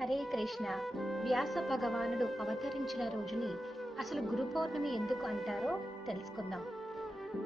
హరే కృష్ణ. వ్యాస భగవానుడు అవతరించిన రోజుని అసలు గురు పౌర్ణమి ఎందుకు అంటారో తెలుసుకుందాం.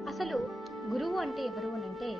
అసలు గురువు అంటే ఎవరు అనంటే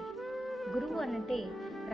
గురువు అనంటే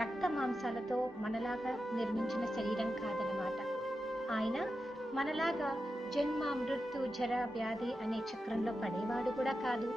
రక్త మాంసాలతో మనలాగా నిర్మించిన శరీరం కాదనమాట ఆయన మనలాగా జన్మ మృత్యు జర వ్యాధి అనే చక్రంలో పడేవాడు కూడా కాదు.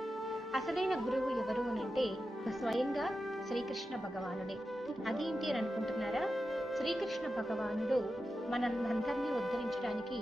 అసలైన గురువు ఎవరు అనంటే స్వయంగా శ్రీకృష్ణ భగవానుడే. అదేంటి అని అనుకుంటున్నారా? శ్రీకృష్ణ భగవానుడు మనందరినీ ఉద్ధరించడానికి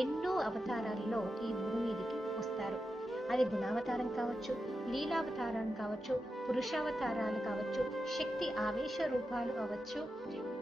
ఎన్నో అవతారాల్లో ఈ భూమి మీదకి వస్తారు. అది గుణావతారం కావచ్చు లీలావతారం కావచ్చు పురుషావతారాలు కావచ్చు శక్తి ఆవేశ రూపాలు కావచ్చు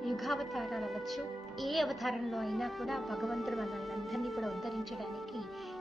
యుగావతారాలు అవ్వచ్చు. ఏ అవతారంలో అయినా కూడా భగవంతుడు మనల్ని కూడా ఉద్ధరించడానికి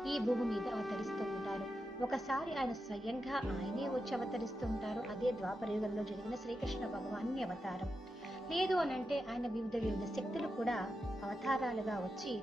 ఈ భూమి మీద అవతరిస్తూ ఉంటారు. ఒకసారి ఆయన స్వయంగా ఆయనే వచ్చి అవతరిస్తూ ఉంటారు. అదే ద్వాపరయుగంలో జరిగిన శ్రీకృష్ణ భగవాన్ని అవతారం. లేదు అని అంటే ఆయన వివిధ వివిధ శక్తులు కూడా అవతారాలుగా వచ్చి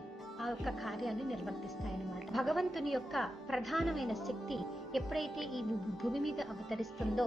ఆ యొక్క కార్యాన్ని నిర్వర్తిస్తాయన్నమాట. భగవంతుని యొక్క ప్రధానమైన శక్తి ఎప్పుడైతే ఈ భూ- భూమి మీద అవతరిస్తుందో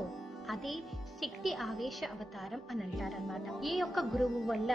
అది శక్తి ఆవేశ అవతారం అని అంటారనమాట ఏ యొక్క గురువు వల్ల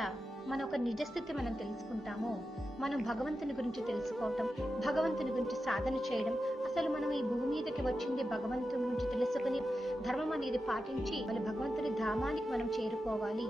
మన ఒక నిజస్థితి మనం తెలుసుకుంటామో మనం భగవంతుని గురించి తెలుసుకోవటం భగవంతుని గురించి సాధన చేయడం అసలు మనం ఈ భూమి మీదకి వచ్చింది భగవంతుని గురించి తెలుసుకుని ధర్మం అనేది పాటించి వాళ్ళ భగవంతుని ధామానికి మనం చేరుకోవాలి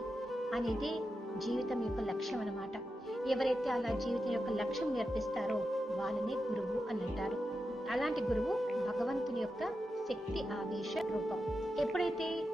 అనేది జీవితం యొక్క లక్ష్యం అనమాట ఎవరైతే అలా జీవితం యొక్క లక్ష్యం నేర్పిస్తారో వాళ్ళనే గురువు అని అంటారు. అలాంటి గురువు భగవంతుని యొక్క శక్తి ఆవేశ రూపం. ఎప్పుడైతే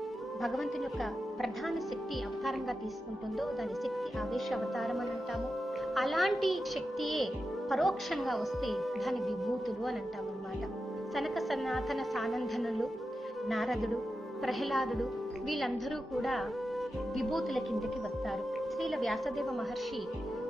భగవంతుని యొక్క ప్రధాన శక్తి అవతారంగా తీసుకుంటుందో దాని శక్తి ఆవేశ అవతారం అని అంటాము. అలాంటి శక్తియే పరోక్షంగా వస్తే దాని విభూతులు అని అంటాము అనమాట సనక సనాతన సానందనులు నారదుడు ప్రహ్లాదుడు వీళ్ళందరూ కూడా విభూతుల కిందకి వస్తారు. శ్రీల వ్యాసదేవ మహర్షి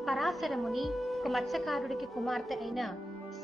పరాశరముని ఒక మత్స్యకారుడికి కుమార్తె అయిన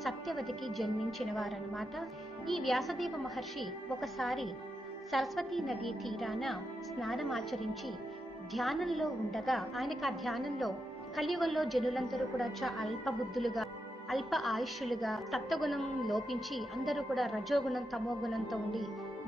సత్యవతికి జన్మించిన వారన్నమాట ఈ వ్యాసదేవ మహర్షి ఒకసారి సరస్వతీ నదీ తీరాన స్నానమాచరించి ధ్యానంలో ఉండగా ఆయనకు ఆ ధ్యానంలో కలియుగంలో జనులందరూ కూడా చా అల్పబుద్ధులుగా అల్ప ఆయుష్యులుగా సత్వగుణం లోపించి అందరూ కూడా రజోగుణం తమోగుణంతో ఉండి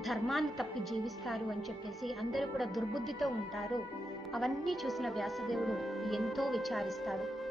ధర్మాన్ని తప్పి జీవిస్తారు అని చెప్పేసి అందరూ కూడా దుర్బుద్ధితో ఉంటారు. అవన్నీ చూసిన వ్యాసదేవుడు ఎంతో విచారిస్తాడు.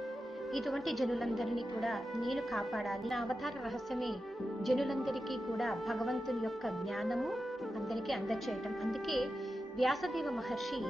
ఇటువంటి జనులందరినీ కూడా నేను కాపాడాలి. నా అవతార రహస్యమే జనులందరికీ కూడా భగవంతుని యొక్క జ్ఞానము అందరికీ అందచేయటం. అందుకే వ్యాసదేవ మహర్షి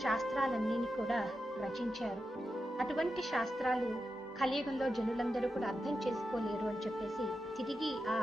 శాస్త్రాలన్నీ కూడా రచించారు. అటువంటి శాస్త్రాలు కలియుగంలో జనులందరూ కూడా అర్థం చేసుకోలేరు అని చెప్పేసి తిరిగి ఆ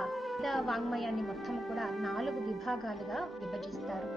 వాంగ్మయాన్ని మొత్తం కూడా నాలుగు విభాగాలుగా విభజిస్తారు.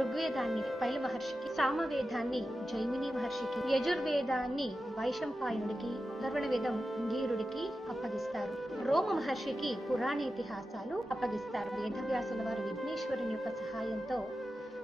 ఋగ్వేదాన్ని పైల మహర్షికి సామవేదాన్ని జైమిని మహర్షికి యజుర్వేదాన్ని వైశంపాయనుడికి ధర్వణవేదం అంగీరుడికి అప్పగిస్తారు. రోమ మహర్షికి పురాణ ఇతిహాసాలు అప్పగిస్తారు. వేదవ్యాసుల వారు విఘ్నేశ్వరుని యొక్క సహాయంతో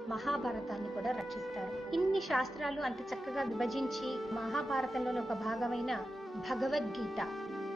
మహాభారతాన్ని కూడా రక్షిస్తారు ఇన్ని శాస్త్రాలు అంత చక్కగా విభజించి మహాభారతంలోని ఒక భాగమైన భగవద్గీత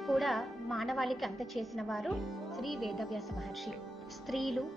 కూడా మానవాళికి అంత చేసిన వారు శ్రీ వేదవ్యాస మహర్షి. స్త్రీలు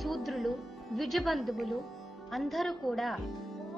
శూద్రులు ద్విజబంధువులు అందరూ కూడా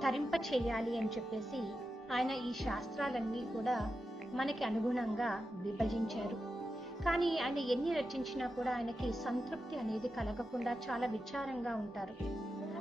తరింప చేయాలి అని చెప్పేసి ఆయన ఈ శాస్త్రాలన్నీ కూడా మనకి అనుగుణంగా విభజించారు. కానీ ఆయన ఎన్ని రచించినా కూడా ఆయనకి సంతృప్తి అనేది కలగకుండా చాలా విచారంగా ఉంటారు.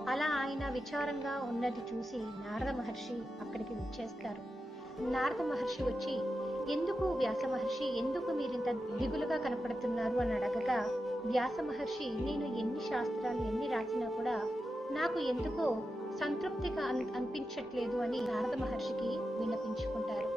అలా ఆయన విచారంగా ఉన్నది చూసి నారద మహర్షి అక్కడికి వచ్చేస్తారు. నారద మహర్షి వచ్చి ఎందుకు వ్యాస మహర్షి ఎందుకు మీరింత దిగులుగా కనపడుతున్నారు అని అడగగా వ్యాస మహర్షి నేను ఎన్ని శాస్త్రాలు ఎన్ని రాసినా కూడా నాకు ఎందుకో సంతృప్తిగా అనిపించట్లేదు అని నారద మహర్షికి విన్నపించుకుంటారు.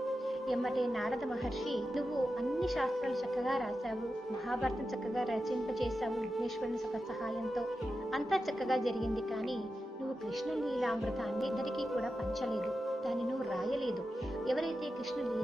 ఎమ్మటే నారద మహర్షి నువ్వు అన్ని శాస్త్రాలు చక్కగా రాశావు మహాభారతం చక్కగా రచింపజేశావు విఘ్నేశ్వరుని సహ సహాయంతో అంతా చక్కగా జరిగింది కానీ నువ్వు కృష్ణ లీలామృతాన్ని అందరికీ కూడా పంచలేదు. దాన్ని నువ్వు రాయి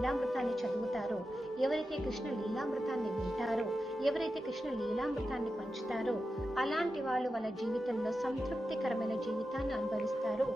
లీలామృతాన్ని చదువుతారో ఎవరైతే కృష్ణ లీలామృతాన్ని వింటారో ఎవరైతే కృష్ణ లీలామృతాన్ని పంచుతారో అలాంటి వాళ్ళు వాళ్ళ జీవితంలో సంతృప్తికరమైన జీవితాన్ని అనుభవిస్తారు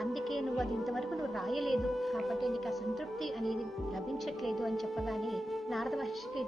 అందుకే నువ్వు అది ఇంతవరకు నువ్వు రాయలేదు. కాబట్టి నీకు ఆ సంతృప్తి అనేది లభించట్లేదు అని చెప్పగానే నారద మహర్షికి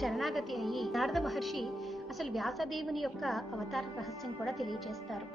శరణాగతి అయ్యి నారద మహర్షి అసలు వ్యాసదేవుని యొక్క అవతార రహస్యం కూడా తెలియచేస్తారు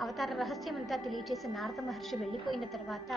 అవతార రహస్యం అంతా తెలియచేసి నారద మహర్షి వెళ్ళిపోయిన తర్వాత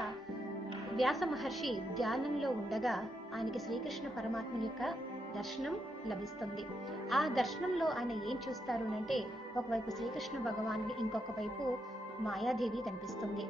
వ్యాస మహర్షి ధ్యానంలో ఉండగా ఆయనకి శ్రీకృష్ణ పరమాత్మ యొక్క దర్శనం లభిస్తుంది. ఆ దర్శనంలో ఆయన ఏం చూస్తారు అంటే ఒకవైపు శ్రీకృష్ణ భగవానుడి ఇంకొక వైపు మాయాదేవి కనిపిస్తుంది.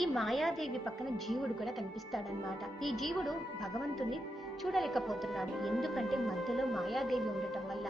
ఈ మాయాదేవి పక్కన జీవుడు కూడా కనిపిస్తాడనమాట ఈ జీవుడు భగవంతుణ్ణి చూడలేకపోతున్నాడు. ఎందుకంటే మధ్యలో మాయాదేవి ఉండటం వల్ల.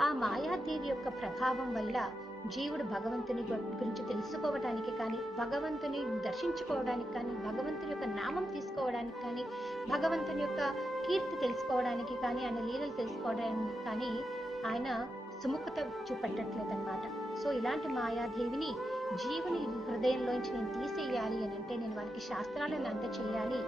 ఆ మాయాదేవి యొక్క ప్రభావం వల్ల జీవుడు భగవంతుని గురించి తెలుసుకోవడానికి కానీ భగవంతుని దర్శించుకోవడానికి కానీ భగవంతుని యొక్క నామం తీసుకోవడానికి కానీ భగవంతుని యొక్క కీర్తి తెలుసుకోవడానికి కానీ ఆయన లీలలు తెలుసుకోవడానికి కానీ ఆయన సుముఖత చూపెట్టట్లేదన్నమాట. సో ఇలాంటి మాయాదేవిని జీవుని హృదయంలోంచి నేను తీసేయాలి అని అంటే నేను వాళ్ళకి శాస్త్రాలను అంత చేయాలి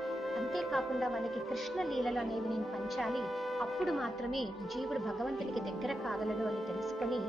అంతేకాకుండా వాళ్ళకి కృష్ణ లీలలు అనేవి నేను పంచాలి. అప్పుడు మాత్రమే జీవుడు భగవంతునికి దగ్గర కాగలడు అని తెలుసుకొని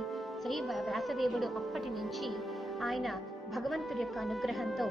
శ్రీ వ్యాసదేవుడు అప్పటి నుంచి ఆయన భగవంతుడి యొక్క అనుగ్రహంతో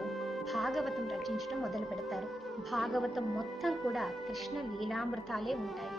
భాగవతం రచించడం మొదలు పెడతారు. భాగవతం మొత్తం కూడా కృష్ణ లీలామృతాలే ఉంటాయి.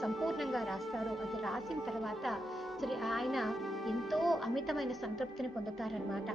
సంపూర్ణంగా రాస్తారు అది రాసిన తర్వాత శ్రీ ఆయన ఎంతో అమితమైన సంతృప్తిని పొందుతారనమాట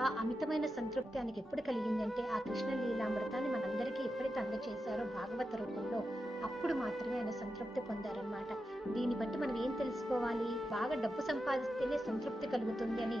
ఆ అమితమైన సంతృప్తి ఆయనకి ఎప్పుడు కలిగిందంటే ఆ కృష్ణ లీలామృతాన్ని మనందరికీ ఎప్పుడైతే అందచేశారో భాగవత రూపంలో అప్పుడు మాత్రమే ఆయన సంతృప్తి పొందారనమాట దీన్ని బట్టి మనం ఏం తెలుసుకోవాలి? బాగా డబ్బు సంపాదిస్తేనే సంతృప్తి కలుగుతుంది అని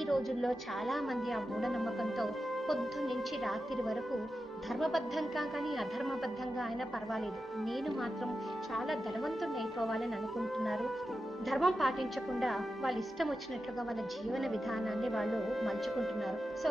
ఈ రోజుల్లో చాలా మంది ఆ మూఢనమ్మకంతో పొద్దు నుంచి రాత్రి వరకు ధర్మబద్ధంగా కానీ అధర్మబద్ధంగా అయినా పర్వాలేదు. నేను మాత్రం చాలా ధనవంతుడిని అయిపోవాలని అనుకుంటున్నారు. ధర్మం పాటించకుండా వాళ్ళ ఇష్టం వచ్చినట్లుగా వాళ్ళ జీవన విధానాన్ని వాళ్ళు మలుచుకుంటున్నారు. సో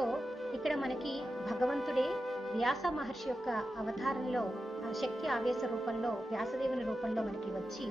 ఇక్కడ మనకి భగవంతుడే వ్యాస మహర్షి యొక్క అవతారంలో ఆ శక్తి ఆవేశ రూపంలో వ్యాసదేవుని రూపంలో మనకి వచ్చి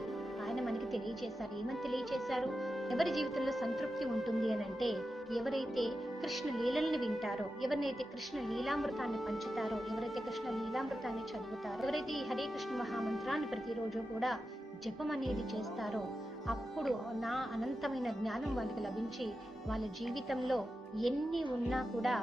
ఆయన మనకి తెలియచేశారు. ఏమని తెలియచేశారు? ఎవరి జీవితంలో సంతృప్తి ఉంటుంది అని అంటే ఎవరైతే కృష్ణ లీలల్ని వింటారో ఎవరినైతే కృష్ణ లీలామృతాన్ని పంచుతారో ఎవరైతే కృష్ణ లీలామృతాన్ని చదువుతారో ఎవరైతే ఈ హరే కృష్ణ మహామంత్రాన్ని ప్రతిరోజు కూడా జపం అనేది చేస్తారో అప్పుడు నా అనంతమైన జ్ఞానం వాళ్ళకి లభించి వాళ్ళ జీవితంలో ఎన్ని ఉన్నా కూడా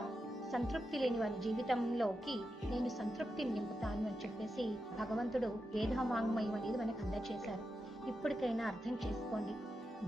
సంతృప్తి లేని వారి జీవితంలోకి నేను సంతృప్తిని నింపుతాను అని చెప్పేసి భగవంతుడు వేదవాంగ్మయం అనేది మనకు అందచేశారు ఇప్పటికైనా అర్థం చేసుకోండి.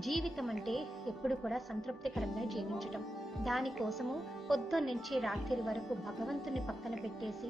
జీవితం అంటే ఎప్పుడు కూడా సంతృప్తికరంగా జీవించటం. దానికోసము పొద్దు నుంచి రాత్రి వరకు భగవంతుని పక్కన పెట్టేసి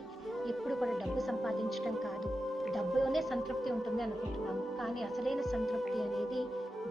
ఎప్పుడు కూడా డబ్బు సంపాదించడం కాదు. డబ్బులోనే సంతృప్తి ఉంటుంది అనుకుంటున్నాము. కానీ అసలైన సంతృప్తి అనేది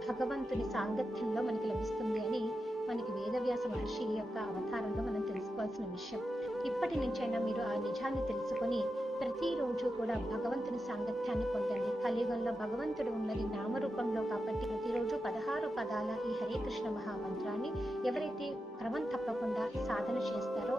భగవంతుని సాంగత్యంలో మనకి లభిస్తుంది అని మనకి వేదవ్యాస మహర్షి యొక్క అవతారంలో మనం తెలుసుకోవాల్సిన విషయం. ఇప్పటి నుంచైనా మీరు ఆ నిజాన్ని తెలుసుకొని ప్రతిరోజు కూడా భగవంతుని సాంగత్యాన్ని పొందండి. కలియుగంలో భగవంతుడు ఉన్నది నామరూపంలో కాబట్టి ప్రతిరోజు పదహారు పదాల ఈ హరే కృష్ణ మహామంత్రాన్ని ఎవరైతే క్రమం తప్పకుండా సాధన చేస్తారో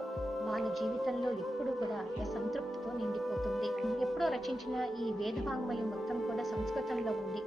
వాళ్ళ జీవితంలో ఎప్పుడు కూడా సంతృప్తితో నిండిపోతుంది. ఎప్పుడో రచించిన ఈ వేదవాంగ్మయం మొత్తం కూడా సంస్కృతంలో ఉంది.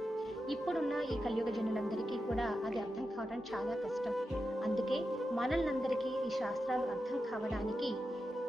ఇప్పుడున్న ఈ కలియుగ జనులందరికీ కూడా అది అర్థం కావడం చాలా కష్టం. అందుకే మనల్నందరికీ ఈ శాస్త్రాలు అర్థం కావడానికి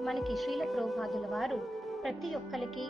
మనకి శ్రీల ప్రభుపాదుల వారు ప్రతి ఒక్కరికి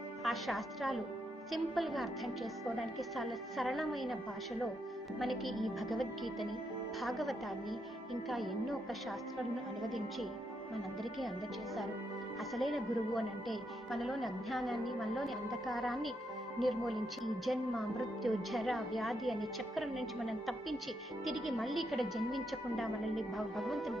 ఆ శాస్త్రాలు సింపుల్గా అర్థం చేసుకోవడానికి చాలా సరళమైన భాషలో మనకి ఈ భగవద్గీతని భాగవతాన్ని ఇంకా ఎన్నో ఒక శాస్త్రాలను అనువదించి మనందరికీ అందచేశారు అసలైన గురువు అని అంటే మనలోని అజ్ఞానాన్ని మనలోని అంధకారాన్ని నిర్మూలించి ఈ జన్మ మృత్యు జర వ్యాధి అనే చక్రం నుంచి మనం తప్పించి తిరిగి మళ్ళీ ఇక్కడ జన్మించకుండా మనల్ని భగవంతుని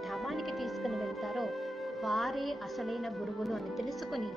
ధామానికి తీసుకుని వెళ్తారో వారే అసలైన గురువులు అని తెలుసుకుని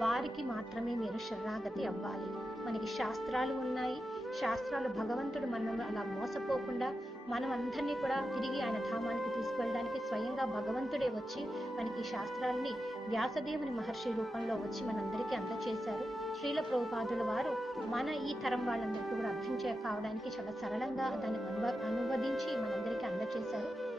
వారికి మాత్రమే మీరు శరణాగతి అవ్వాలి. మనకి శాస్త్రాలు ఉన్నాయి శాస్త్రాలు భగవంతుడు మనల్ని అలా మోసపోకుండా మనం అందరినీ కూడా తిరిగి ఆయన ధామానికి తీసుకెళ్ళడానికి స్వయంగా భగవంతుడే వచ్చి మనకి ఈ శాస్త్రాల్ని వ్యాసదేవుని మహర్షి రూపంలో వచ్చి మనందరికీ అందచేశారు. శ్రీల ప్రభుపాదుల వారు మన ఈ తరం వాళ్ళందరికీ కూడా అర్థం చే కావడానికి చాలా సరళంగా దాన్ని అనువ అనువదించి మనందరికీ అందచేశారు.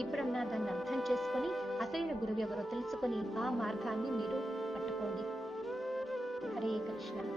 ఇప్పుడన్నా దాన్ని అర్థం చేసుకొని అసలైన గురువు ఎవరో తెలుసుకొని ఆ మార్గాన్ని మీరు పట్టుకోండి. హరే కృష్ణ.